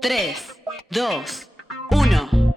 3, 2, 1.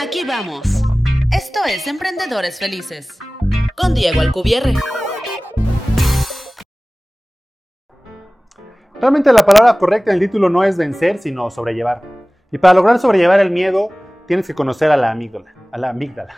Aquí vamos. Esto es Emprendedores Felices. Con Diego Alcubierre. Realmente la palabra correcta en el título no es vencer, sino sobrellevar. Y para lograr sobrellevar el miedo, tienes que conocer a la amígdala. A la amígdala.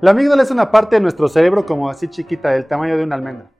La amígdala es una parte de nuestro cerebro como así chiquita, del tamaño de una almendra.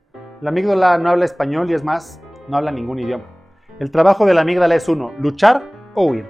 La amígdala no habla español y es más, no habla ningún idioma. El trabajo de la amígdala es uno, luchar o huir.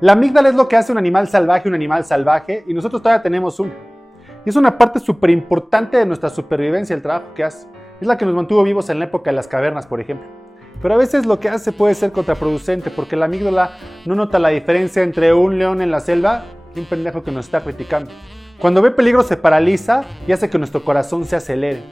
La amígdala es lo que hace un animal salvaje un animal salvaje y nosotros todavía tenemos una. Y es una parte súper importante de nuestra supervivencia el trabajo que hace. Es la que nos mantuvo vivos en la época de las cavernas, por ejemplo. Pero a veces lo que hace puede ser contraproducente porque la amígdala no nota la diferencia entre un león en la selva y un pendejo que nos está criticando. Cuando ve peligro se paraliza y hace que nuestro corazón se acelere.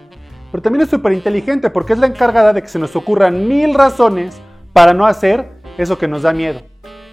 Pero también es súper inteligente porque es la encargada de que se nos ocurran mil razones para no hacer eso que nos da miedo.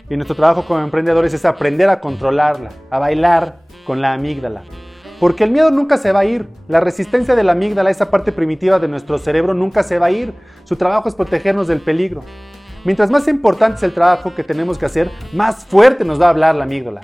Y nuestro trabajo como emprendedores es aprender a controlarla, a bailar con la amígdala. Porque el miedo nunca se va a ir. La resistencia de la amígdala, esa parte primitiva de nuestro cerebro, nunca se va a ir. Su trabajo es protegernos del peligro. Mientras más importante es el trabajo que tenemos que hacer, más fuerte nos va a hablar la amígdala.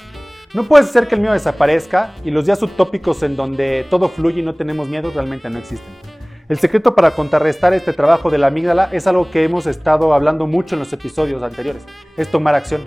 No puede ser que el miedo desaparezca y los días utópicos en donde todo fluye y no tenemos miedo realmente no existen. El secreto para contrarrestar este trabajo de la amígdala es algo que hemos estado hablando mucho en los episodios anteriores, es tomar acción.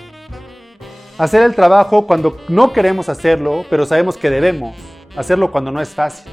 Hacer el trabajo cuando no queremos hacerlo, pero sabemos que debemos. Hacerlo cuando no es fácil.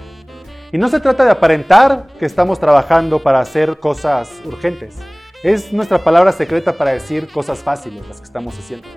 Y no se trata de aparentar que estamos trabajando para hacer cosas urgentes. Es nuestra palabra secreta para decir cosas fáciles las que estamos haciendo.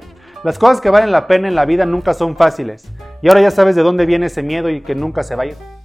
Las cosas que valen la pena en la vida nunca son fáciles. Y ahora ya sabes de dónde viene ese miedo y que nunca se va a ir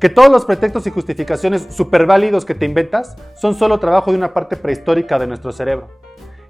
que todos los pretextos y justificaciones súper válidos que te inventas son solo trabajo de una parte prehistórica de nuestro cerebro.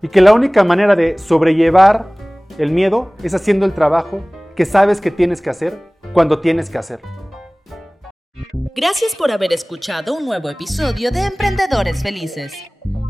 Y que la única manera de sobrellevar el miedo es haciendo el trabajo que sabes que tienes que hacer cuando tienes que hacerlo. Gracias por haber escuchado un nuevo episodio de Emprendedores Felices,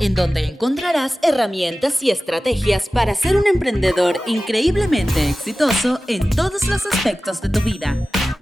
en donde encontrarás herramientas y estrategias para ser un emprendedor increíblemente exitoso en todos los aspectos de tu vida.